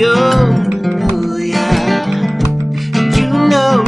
for ya. You know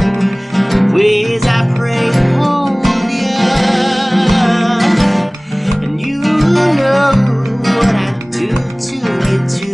ways I pray. And you know what I do to get to.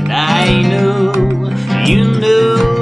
And I know, you know,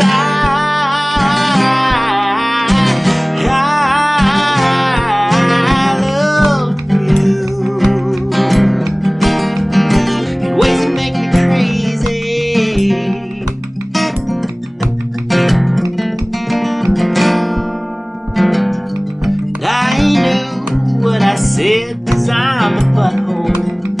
said, cause I'm a butthole.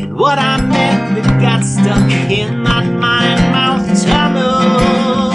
And what I meant that got stuck in my mind mouth tunnel.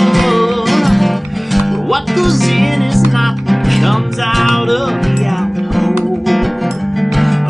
What goes in is not what comes out of the out hole.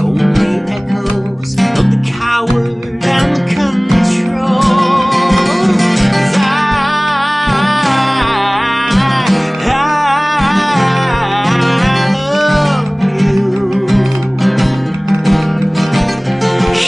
Only echoes of the coward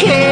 Yeah,